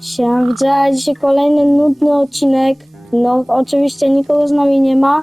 Siema, widzę dzisiaj kolejny nudny odcinek. No, oczywiście nikogo z nami nie ma.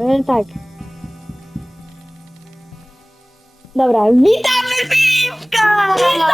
E, tak. Dobra, witamy Piwka! Widzowie,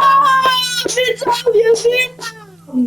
witam!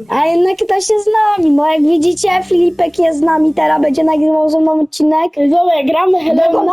A jednak ktoś jest z nami. No jak widzicie, Filipek jest z nami, teraz będzie nagrywał ze mną odcinek. Widzowie, gramy Hello Drugą,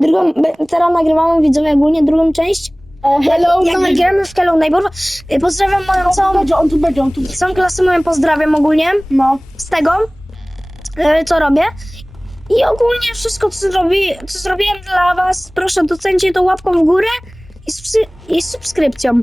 drugą, be- teraz nagrywamy widzowie ogólnie drugą część. E, Hello jak gramy w Hello Neighbor. Y, Pozdrawiam moją całą, będzie, on tu będzie, on tu będzie. całą klasę moją pozdrawiam ogólnie No. z tego, y, co robię. I ogólnie wszystko, co, zrobi, co zrobiłem dla was, proszę docencie to łapką w górę i, subsy- i subskrypcją.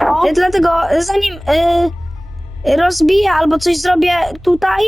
O, Y, Dlatego zanim y, rozbiję albo coś zrobię tutaj,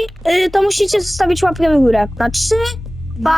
y, to musicie zostawić łapkę w górę. Na 3, 2,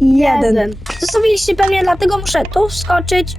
1. Zostawiliście pewnie, dlatego muszę tu wskoczyć.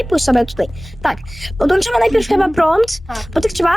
I pójść sobie tutaj. Tak, podłączymy najpierw chyba prąd, Tak. bo tak trzeba.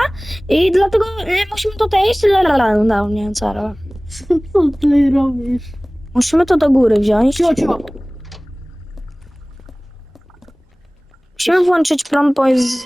I dlatego y, musimy tutaj iść. La, la, la, no, nie wiem co robię. Co ty robisz? Musimy to do góry wziąć. Cicho, cicho. Musimy włączyć prąd, bo jest...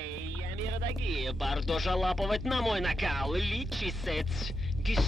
Эй, я Миродоги, Бардожа лаповать на мой накал, личи сец.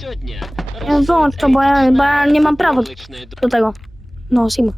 Сегодня. Ja wyłącz to, bo ja, bo ja nie mam prawa do tego. No, Sim.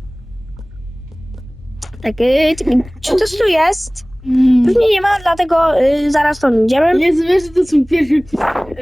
Tak, y, tak, czy to tu jest? Mm. Pewnie nie ma, dlatego y, zaraz to idziemy. Nie wiesz, że to są pierwsze,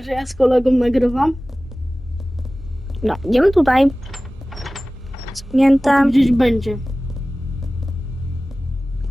że ja z kolegą nagrywam? No, idziemy tutaj. Zamknięte. gdzieś będzie.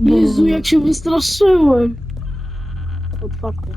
Jezu, jak się wystraszyłem. Otwarte.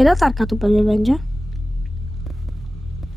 Y, Latarka tu pewnie będzie.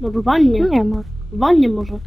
No w wannie. Nie ma. W wannie może.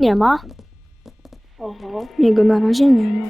Nie ma. Oho. Jego na razie nie ma.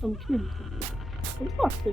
Zamknięte. Otwarte.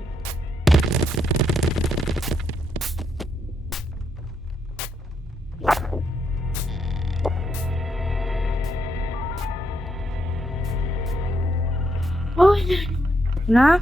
Dobra.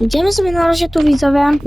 Idziemy sobie na razie tu widzowie.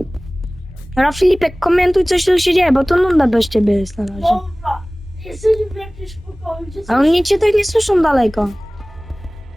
Dobra, Filipek, komentuj coś tu się dzieje, bo to nudne bez ciebie jest na razie. Dobra. Jesteśmy w jakimś pokoju, gdzie A oni cię tak nie słyszą daleko.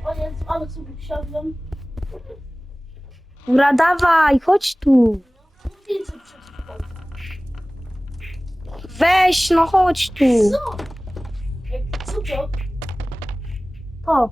O Jezu, ale sobie wsiadłem. Dobra, dawaj, chodź tu. Widzę przed chwilą. Weź, no chodź tu. Co? Jak, co to? O,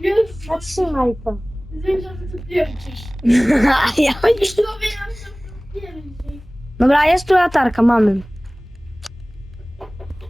Jezu, zatrzymaj to. Że ty tu pierdzisz. ja Już to wiem, że ty pierdzisz. Dobra, jest tu latarka, mamy.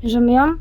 Bierzemy ją.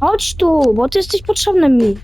Chodź tu, bo ty jesteś potrzebny mi.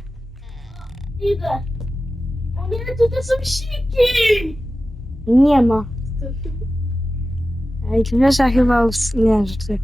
Idę. O nie, tutaj są siki! Nie ma. Ej, ty wiesz, ja chyba... us- Nie, że ty...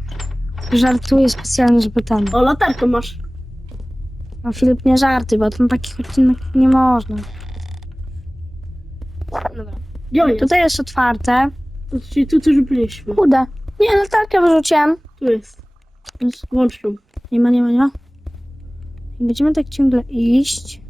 Żartuję specjalnie, żeby tam... O, latarkę masz. No Filip, nie żarty, bo tam takich odcinek nie można. Dobra. Jest? Tutaj jest otwarte. Tu, czyli tu też byliśmy. Chude. Nie, latarkę wyrzuciłem. Tu jest. Więc Włącz ją. Nie ma, nie ma, nie ma. Będziemy tak ciągle iść.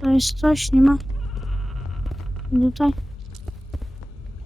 To jest coś, nie ma. Tutaj.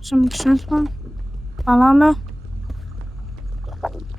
Bierzemy krzesło. Palamy.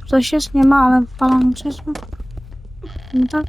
Coś jest, nie ma, ale palamy krzesło. No tak.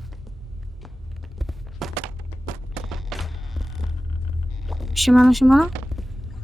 Siemano, siemano.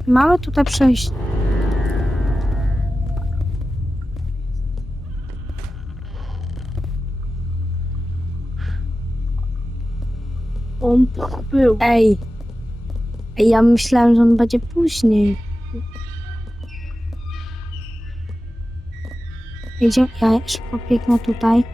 Mamy tutaj przejść. On tu był. Ej. Ej, ja myślałem, że on będzie później. Idzie, ja szybko biegnę tutaj.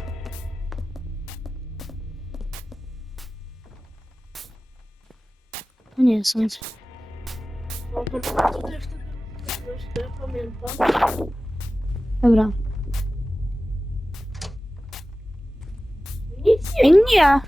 Nie sens. No to tutaj wtedy byłeś, to ja pamiętam. Dobra. Nic nie Ej, nie!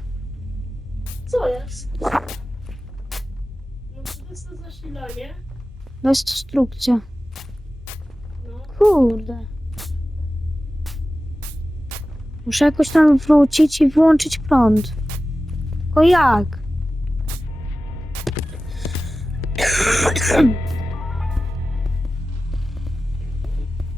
Co jest? No to jest to zasilanie. Destrukcja. No. Kurde. Muszę jakoś tam wrócić i wyłączyć prąd. Tylko jak?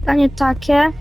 Pytanie takie.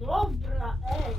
Dobra, ej.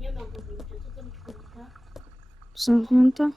Nie ma go nigdzie. Co tam czwórka? Zamknięte?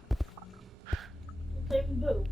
Tutaj był.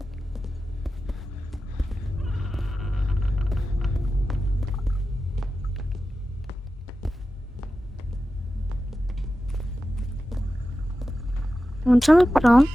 Włączamy prąd.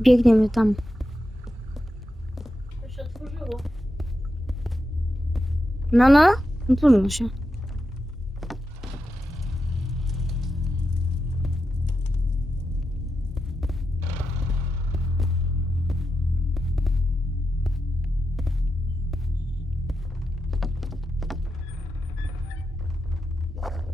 Biegniemy tam. To się otworzyło. No, no. Otworzyło się.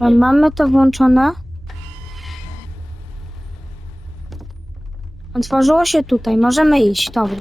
Mamy to włączone. Otworzyło się tutaj. Możemy iść. Dobra.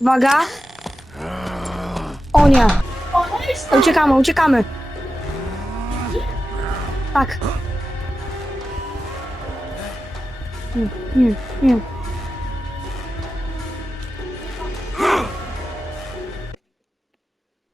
Uwaga. O nie. Uciekamy, uciekamy. Tak. Nie, nie, nie.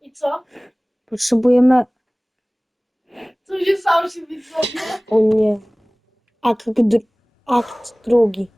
I co? Potrzebujemy... Co się stało się widzowie? O nie. Akt, dr- akt drugi.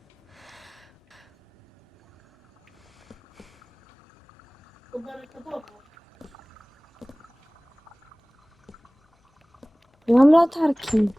Nie mam latarki.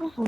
Aha.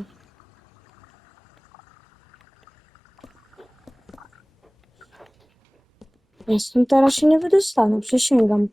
Ja stąd teraz się nie wydostanę, przysięgam.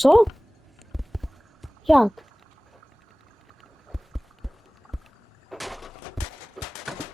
Co? Jak?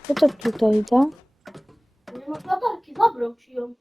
Co to tutaj, tak? Nie masz latarki, zabrał ci ją.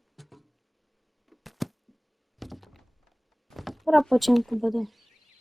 Dobra, po ciemku będę.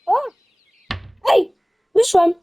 O! Ej! Wyszłem!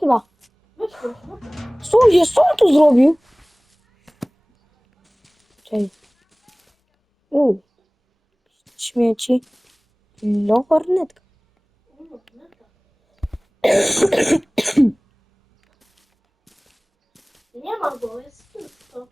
Chyba. Wyszłeś, no. Co jest? Co on tu zrobił? Czej. U. Śmieci. No, hornetka. Nie ma go, jest pusto.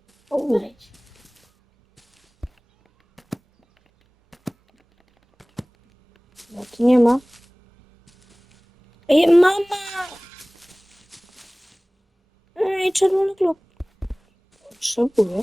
Wyjdź. No, tu nie ma. Ej, mama! Ej, czerwony klub. Potrzebuję.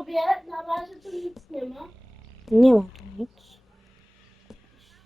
Widzowie, na razie tu nic nie ma. Nie ma tu nic.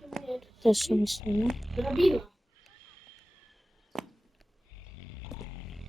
Nie, Też się nic nie ma. Drabina.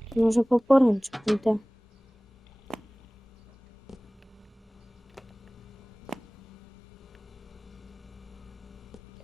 To Może po poręczu pójdę.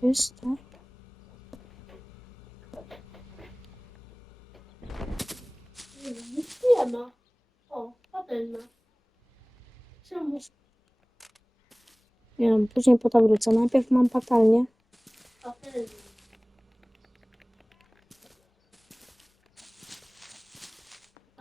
To jest tak. Nie, Nic nie ma. O. Czemu? Nie wiem, później po to wrócę. Najpierw mam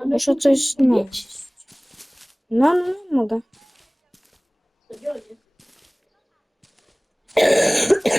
my Muszę coś znaleźć. No, no, no, mogę.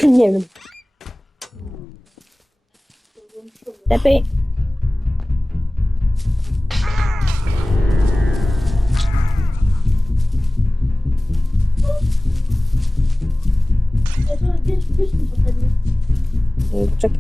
nie wiem. Lepiej. Ej, to bierz tu patelnię. Nie, Czekaj.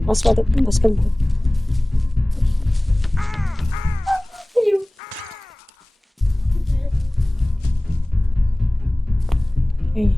Basketball. Iu. Nie, nie.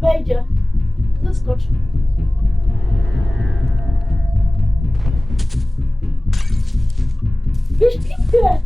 Wejdzie. Zaskocz. Bierz piłkę.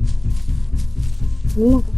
Nie mogę.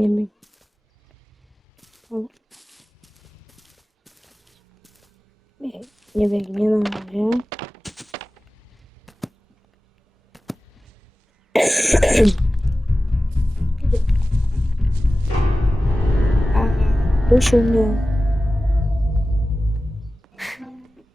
Nie wiem. Nie, nie biegnie na razie. A, tu się nie...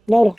Dobra.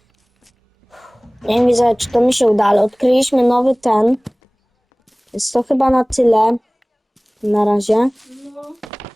Nie widzę, czy to mi się uda, ale odkryliśmy nowy ten. Jest to chyba na tyle. Na razie.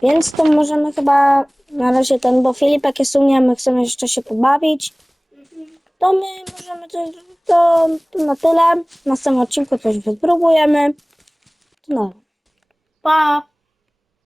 Więc to możemy chyba na razie ten, bo Filipek jest u mnie, my chcemy jeszcze się pobawić. To my możemy to, to, to na tyle. W następnym odcinku coś wypróbujemy. No. Pa!